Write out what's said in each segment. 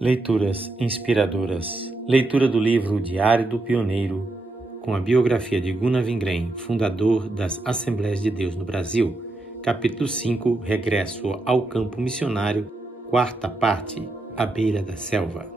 Leituras inspiradoras. Leitura do livro Diário do Pioneiro, com a biografia de Gunnar Wingren, fundador das Assembleias de Deus no Brasil. Capítulo 5 Regresso ao Campo Missionário, quarta parte A Beira da Selva.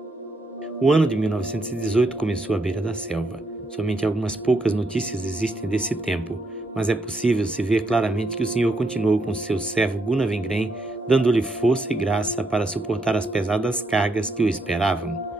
O ano de 1918 começou à beira da selva. Somente algumas poucas notícias existem desse tempo, mas é possível se ver claramente que o Senhor continuou com seu servo Gunnar Wengren, dando-lhe força e graça para suportar as pesadas cargas que o esperavam.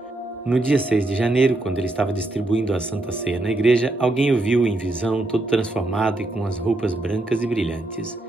No dia 6 de janeiro, quando ele estava distribuindo a Santa Ceia na igreja, alguém o viu em visão, todo transformado e com as roupas brancas e brilhantes.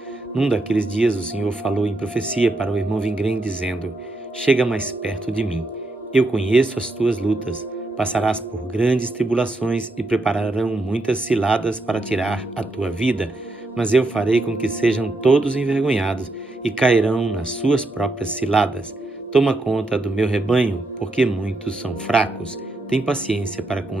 Num daqueles dias, o Senhor falou em profecia para o irmão Wingren, dizendo: Chega mais perto de mim. Eu conheço as tuas lutas Passarás por grandes tribulações e prepararão muitas ciladas para tirar a tua vida, mas eu farei com que sejam todos envergonhados e cairão nas suas próprias ciladas. Toma conta do meu rebanho, porque muitos são fracos. Tem paciência para com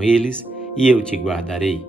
eles, e eu te guardarei.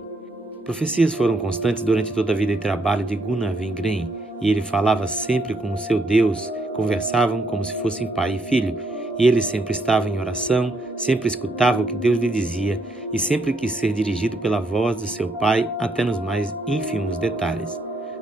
Profecias foram constantes durante toda a vida e trabalho de Gunnar Wingren, e ele falava sempre com o seu Deus, conversavam como se fossem pai e filho, e ele sempre estava em oração, sempre escutava o que Deus lhe dizia e sempre quis ser dirigido pela voz do seu pai até nos mais ínfimos detalhes.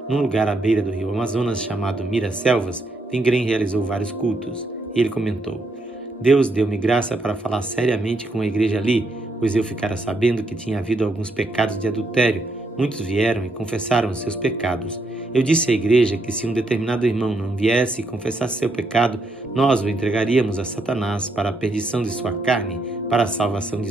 Num lugar à beira do rio Amazonas chamado Miraselvas, Pingrem realizou vários cultos. Ele comentou: Deus deu-me graça para falar seriamente com a igreja ali, pois eu ficara sabendo que tinha havido alguns pecados de adultério Muitos vieram e confessaram seus pecados. Eu disse à igreja que se um determinado irmão não viesse e confessasse seu pecado, nós o entregaríamos a Satanás para a perdição de sua carne, para a salvação de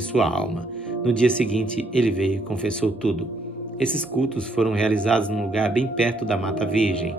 sua alma. No dia seguinte, ele veio e confessou tudo. Esses cultos foram realizados num lugar bem perto da Mata Virgem.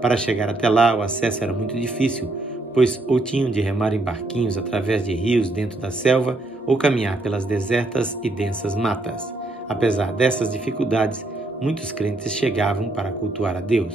Para chegar até lá, o acesso era muito difícil, pois ou tinham de remar em barquinhos através de rios dentro da selva ou caminhar pelas desertas e densas matas. Apesar dessas dificuldades, muitos crentes chegavam para cultuar a Deus.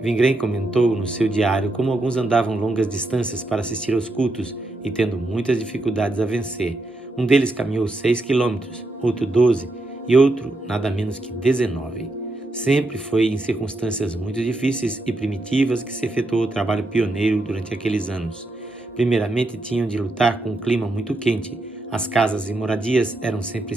Vingren comentou no seu diário como alguns andavam longas distâncias para assistir aos cultos e tendo muitas dificuldades a vencer. Um deles caminhou 6 quilômetros, outro 12 e outro nada menos que 19. Sempre foi em circunstâncias muito difíceis e primitivas que se efetuou o trabalho pioneiro durante aqueles anos. Primeiramente, tinham de lutar com um clima muito quente, as casas e moradias eram sempre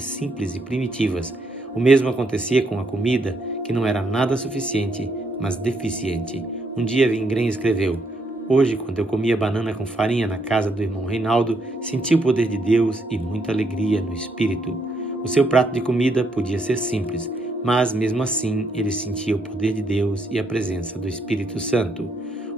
simples e primitivas. O mesmo acontecia com a comida, que não era nada suficiente, mas deficiente. Um dia Vingren escreveu: Hoje, quando eu comia banana com farinha na casa do irmão Reinaldo, senti o poder de Deus e muita alegria no espírito. O seu prato de comida podia ser simples, mas mesmo assim ele sentia o poder de Deus e a presença do Espírito Santo.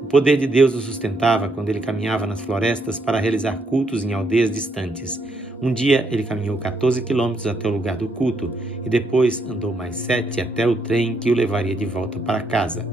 O poder de Deus o sustentava quando ele caminhava nas florestas para realizar cultos em aldeias distantes. Um dia ele caminhou 14 quilômetros até o lugar do culto e depois andou mais sete até o trem que o levaria de volta para casa.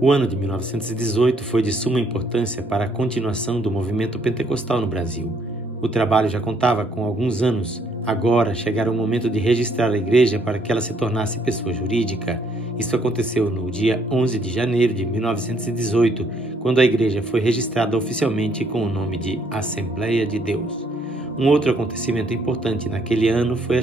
O ano de 1918 foi de suma importância para a continuação do movimento pentecostal no Brasil. O trabalho já contava com alguns anos, agora chegara o momento de registrar a igreja para que ela se tornasse pessoa jurídica. Isso aconteceu no dia 11 de janeiro de 1918, quando a igreja foi registrada oficialmente com o nome de Assembleia de Deus. Um outro acontecimento importante naquele ano foi a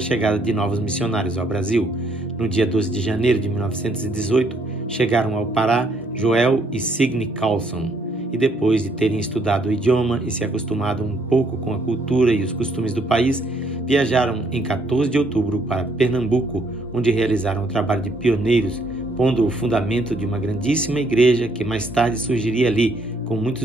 chegada de novos missionários ao Brasil. No dia 12 de janeiro de 1918, chegaram ao Pará Joel e Signe Carlson. E depois de terem estudado o idioma e se acostumado um pouco com a cultura e os costumes do país, viajaram em 14 de outubro para Pernambuco, onde realizaram o trabalho de pioneiros, pondo o fundamento de uma grandíssima igreja que mais tarde surgiria ali, com muitos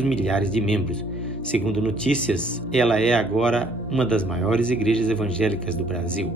milhares de membros. Segundo notícias, ela é agora uma das maiores igrejas evangélicas do Brasil.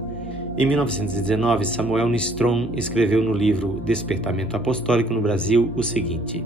Em 1919, Samuel Nistron escreveu no livro Despertamento Apostólico no Brasil o seguinte: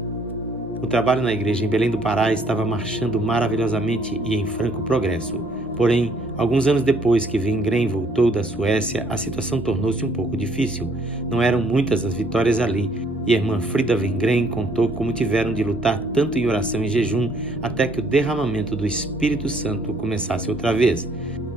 O trabalho na igreja em Belém do Pará estava marchando maravilhosamente e em franco progresso. Porém, alguns anos depois que Wingren voltou da Suécia, a situação tornou-se um pouco difícil. Não eram muitas as vitórias ali, e a irmã Frida Wengren contou como tiveram de lutar tanto em oração e jejum até que o derramamento do Espírito Santo começasse outra vez.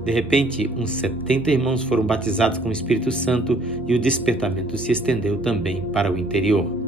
De repente, uns 70 irmãos foram batizados com o Espírito Santo e o despertamento se estendeu também para o interior.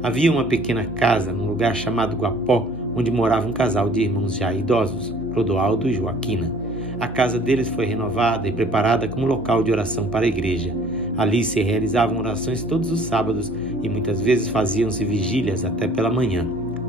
Havia uma pequena casa num lugar chamado Guapó, onde morava um casal de irmãos já idosos, Clodoaldo e Joaquina. A casa deles foi renovada e preparada como local de oração para a igreja. Ali se realizavam orações todos os sábados e muitas vezes faziam-se vigílias até pela manhã.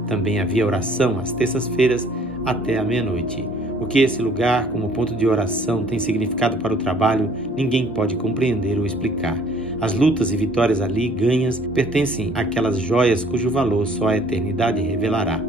Também havia oração às terças-feiras até a meia-noite. O que esse lugar, como ponto de oração, tem significado para o trabalho, ninguém pode compreender ou explicar. As lutas e vitórias ali ganhas pertencem àquelas joias cujo valor só a eternidade revelará.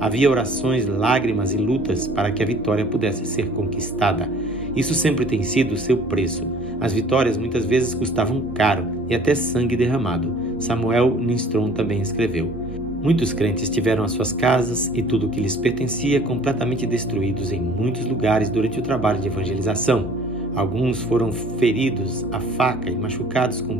Havia orações, lágrimas e lutas para que a vitória pudesse ser conquistada. Isso sempre tem sido o seu preço. As vitórias muitas vezes custavam caro e até sangue derramado. Samuel Ninstrom também escreveu. Muitos crentes tiveram as suas casas e tudo o que lhes pertencia completamente destruídos em muitos lugares durante o trabalho de evangelização. Alguns foram feridos a faca e machucados com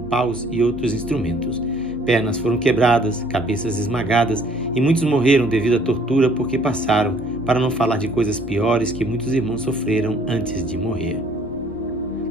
paus e outros instrumentos. Pernas foram quebradas, cabeças esmagadas e muitos morreram devido à tortura porque passaram, para não falar de coisas piores que muitos irmãos sofreram antes de morrer.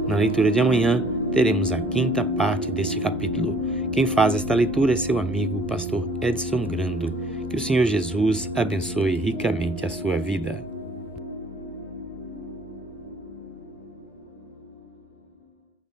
Na leitura de amanhã, teremos a quinta parte deste capítulo. Quem faz esta leitura é seu amigo, pastor Edson Grando. Que o Senhor Jesus abençoe ricamente a sua vida.